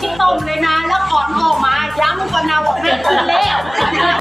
ที่ต้มเลยนะ แล้วก่อนออกมาย้ำก่อนนะบอกไม่กินแล้ว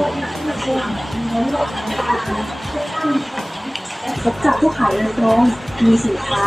พบกับผู้ขายโดยตรง มีสินค้า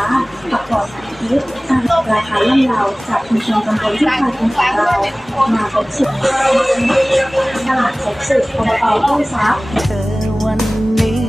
ปักอดสารพิษตามราคาย่อมเยาจากชุมชนตำบลที่ขายของเรา มาพบสุดตลาดพบสุดอบตตู้ซับเธอวันนี้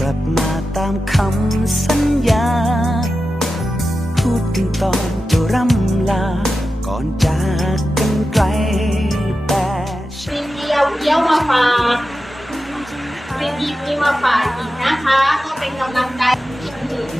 กลับมาตามคำสัญญา พูดถึงตอนจะร่ำ มาฝากอีกนะคะ ก็เป็นกำลังใจ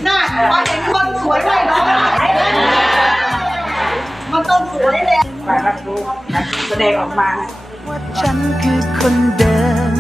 น่าพอเป็นคนสวยไม่ร้องไห้มันต้องสวยเลยว่าฉันคือคนเดิม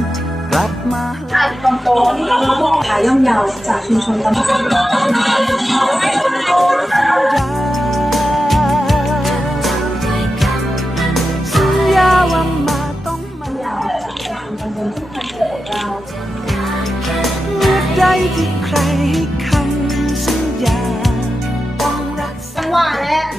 กลับมาขายย่อมเยาวจากชุมชนตำบล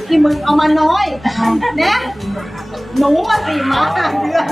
ที่มึงเอามาน้อยนะหนูมาสี่มาห้าเดือน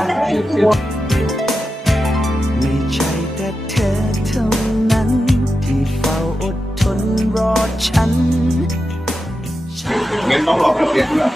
ไม่ใช่แต่เธอเท่านั้น ที่เฝ้าอดทนรอฉันงั้นต้องรอเปลี่ยนด้วย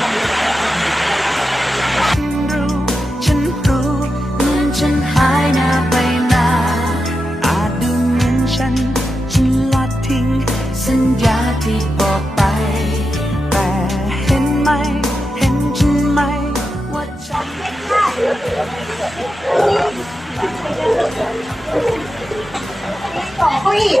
อเขาอีก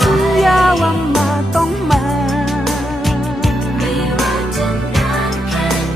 สัญญาว่ามาต้องมา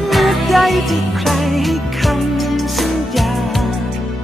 เมื่อใดที่ใครให้คำสัญญา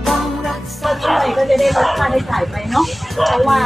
ต้องรักษาช่วยก็จะได้ลดค่าใช้จ่ายไปเนาะเพราะว่า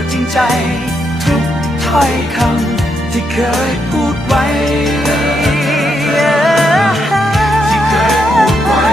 ว่าจริงใจ ทุกถ้อยคำที่เคยพูดไว้ที่เคยพูดไว้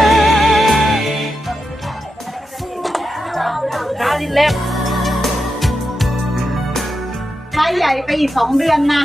ใช้ใหญ่ไปอีกสองเดือนนะ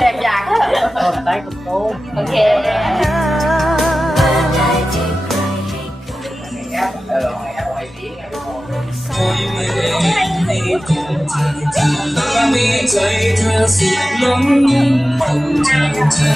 แตกอยากโอเคมีใจเธอ สุดล้นผมจะเธอ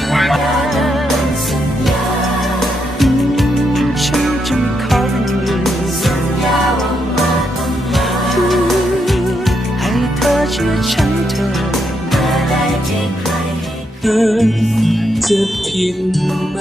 ฉันจะไม่ขอเป็นอื่นให้เธอเชื่อฉันเธอเธอจะผิดไหม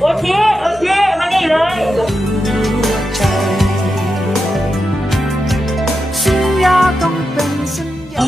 โอเค โอเค มานี่เลย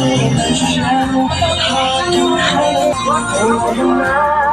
สัญญาเ